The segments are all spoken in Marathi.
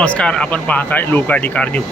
नमस्कार आपण पाहत आहे लोकाधिकार न्यूज.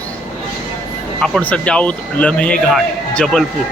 आपण सध्या आहोत लम्हे घाट जबलपूर.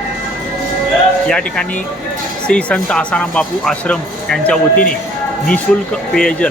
या ठिकाणी श्री संत आसाराम बापू आश्रम यांच्या वतीने निशुल्क पेयजल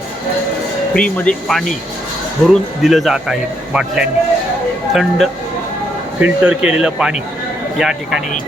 फ्रीमध्ये पाणी भरून दिलं जात आहे बाटल्यांनी. थंड फिल्टर केलेलं पाणी या ठिकाणी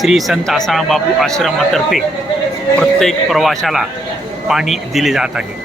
श्री संत आसाराम बापू आश्रमातर्फे प्रत्येक प्रवाशाला पाणी दिले जात आहे.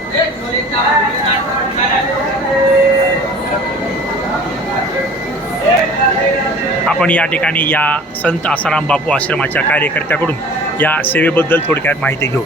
आपण या ठिकाणी या संत आसाराम बापू आश्रमाच्या कार्यकर्त्याकडून या सेवेबद्दल थोडक्यात माहिती घेऊ.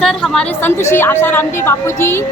सर हमारे संत श्री आशाराम देव बापू जी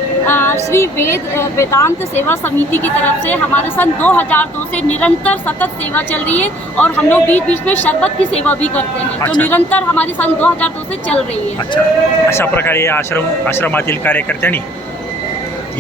श्री वेद वेदांत सेवा समिति की तरफ से हमारे सन 2002 से निरंतर सतत सेवा चल रही है और हम लोग बीच बीच में शरबत की सेवा भी करते हैं। अच्छा। जो निरंतर हमारी सन 2002 से चल रही है। अच्छा। अशा प्रकारे या आश्रम आश्रमातील कार्यकर्त्यांनी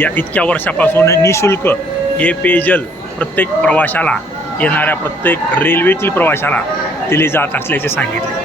या इतक्या वर्षापासून निशुल्क हे पेयजल प्रत्येक प्रवाशाला येणाऱ्या प्रत्येक रेल्वेतील प्रवाशाला दिली जात असल्याचे सांगितले.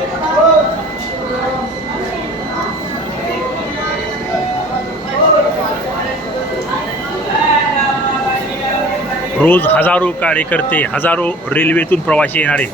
रोज हजारो कार्यकर्ते हजारो रेल्वेतून प्रवासी येणारे.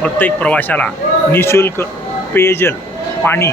प्रत्येक प्रवाशाला निशुल्क पेयजल पाणी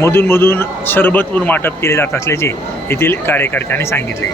मधूनमधून शरबत पण वाटप केले जात असल्याचे येथील कार्यकर्त्यांनी सांगितले.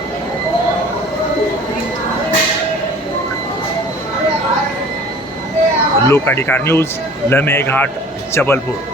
लोकाधिकार न्यूज लमेघाट घाट जबलपूर।